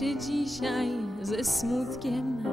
Się dzisiaj ze smutkiem.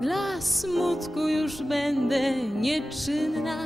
Dla smutku już będę nieczynna.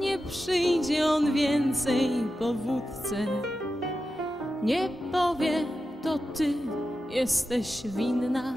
Nie przyjdzie on więcej po wódce. Nie powie, to ty jesteś winna.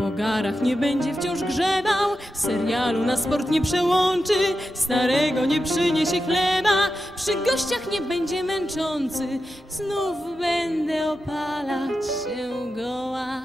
Po garach nie będzie wciąż grzebał, serialu na sport nie przełączy, starego nie przyniesie chleba, przy gościach nie będzie męczący, znów będę opalać się goła.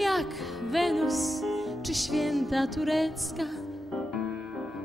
Jak Wenus czy święta turecka,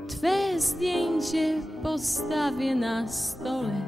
Twe zdjęcie postawię na stole.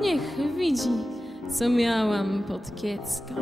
Niech widzi, co miałam pod kiecką.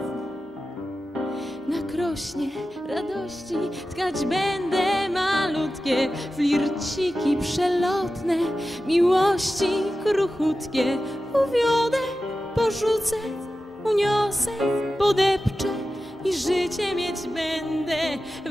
Na krośnie radości tkać będę malutkie flirciki przelotne, miłości kruchutkie. Uwiodę, porzucę, uniosę, podepczę i życie mieć będę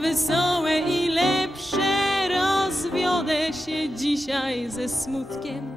wesołe i lepsze. Rozwiodę się dzisiaj ze smutkiem.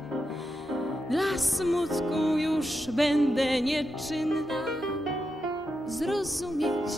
Dla smutku już będę nieczynna. Zrozumieć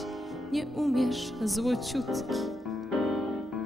nie umiesz złociutki.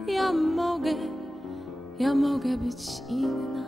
Ja mogę, ja mogę być inna.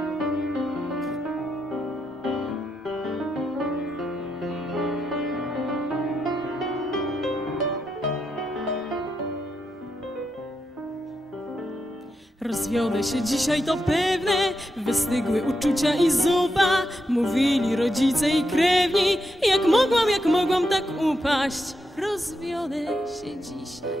Rozwiodę się dzisiaj to pewne, wystygły uczucia i zupa. Mówili rodzice i krewni, jak mogłam, jak mogłam tak upaść. Rozwiodę się dzisiaj,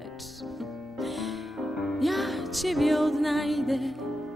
lecz ja ciebie odnajdę,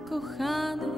kochany.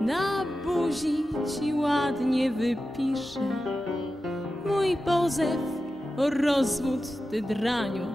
Na buzi ci ładnie wypiszę mój pozew o rozwód, ty draniu.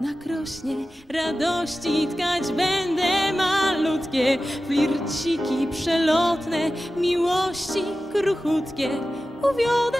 Na krośnie radości tkać będę malutkie flirciki przelotne, miłości kruchutkie. Uwiodę,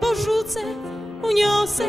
porzucę, uniosę,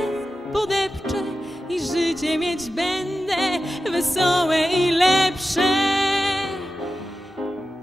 podepczę i życie mieć będę wesołe i lepsze.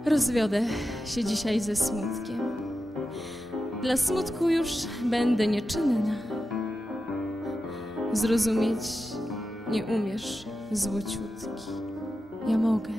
Rozwiodę się dzisiaj ze smutkiem. Dla smutku już będę nieczynna. Zrozumieć nie umiesz, złociutki. Ja mogę,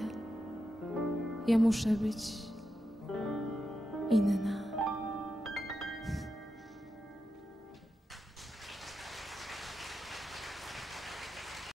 ja muszę być inna.